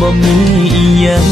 บ่มีอีหยัง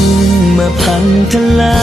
มาพังทลา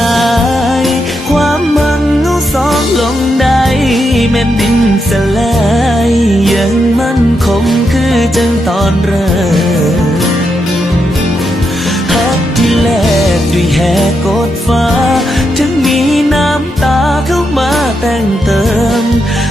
ย ความมังเอาสองลงได้แม่นดินสลายยังมั่นคงคือจังตอนเริ่มฮักที่แลกด้วยแหกกดฟ้า ถึงมีน้ำตาเข้ามาแต่งเติม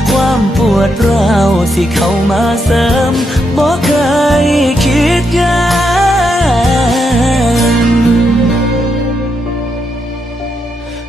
ความปวดร้าวสิเข้ามาเสริมบอกเค